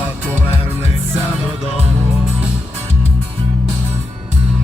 слава повернеться додому,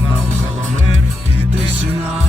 навколо мир і тишина,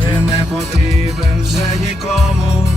ти не потрібен вже нікому,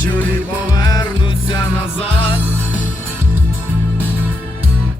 щурі повернуться назад,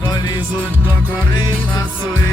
полізуть до кори на свої.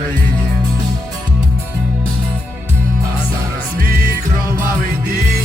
Україні. А зараз мій кровавий бій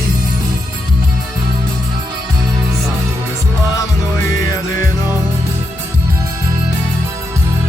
за ту безславну і єдину.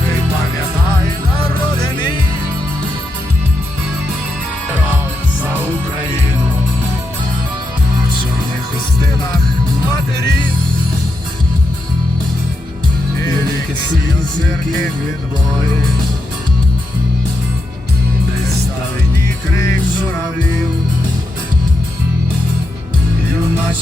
Ти пам'ятай, народи мій, за Україну, в чорних хустинах матерів. І ріки слізерки від бою. Десь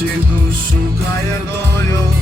душ шукає долю,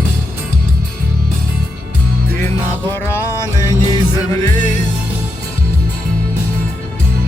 і на пораненій землі,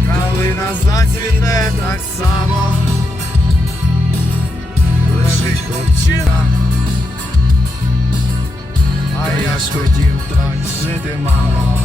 калина зацвіте так само, лежить хлопчина, а я ж хотів так жити, мамо.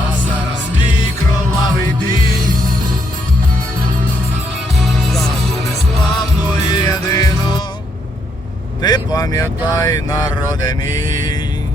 А зараз мій кровавий бій і єдину Ти пам'ятай, народе мій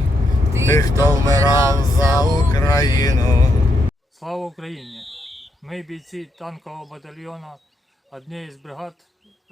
Ти, хто вмирав за Україну Слава Україні! Ми, бійці танкового батальйону однієї з бригад,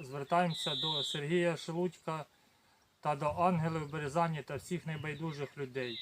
звертаємося до Сергія Шелудька та до ангелів Березані та всіх небайдужих людей.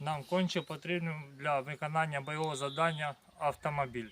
Нам конче потрібен для виконання бойового завдання автомобіль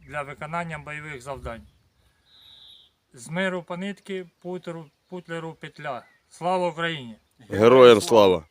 для виконання бойових завдань. З миру по нитки, путеру, путлеру петля. Слава Україні! Героям слава!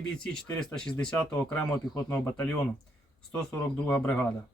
Бійці 460-го окремого піхотного батальйону, 142 бригада.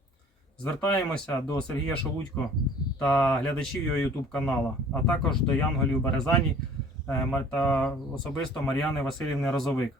Звертаємося до Сергія Шелудько та глядачів його YouTube каналу, а також до Янголів Березані е, та особисто Мар'яни Васильівни Розовик.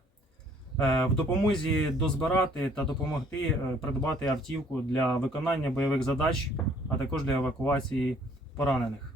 Е, В допомозі дозбирати та допомогти е, придбати автівку для виконання бойових задач, а також для евакуації поранених.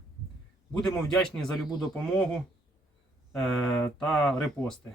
Будемо вдячні за любу допомогу та репости.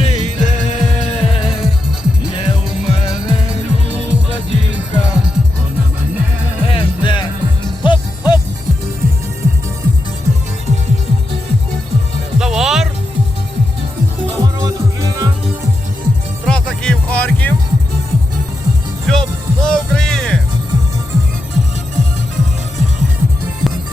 see.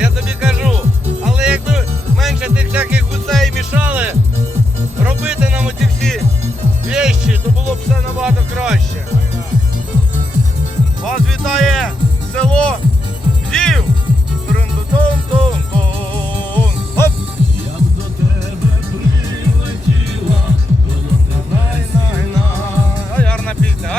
я тобі кажу.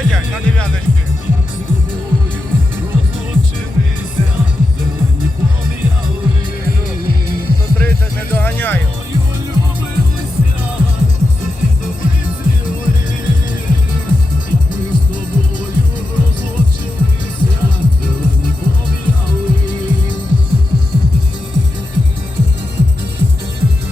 Ходять на дев'яточки. не доганяє.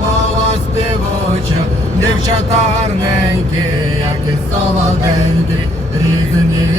молодості в очах, дівчата гарненькі, як і солоденькі, різні.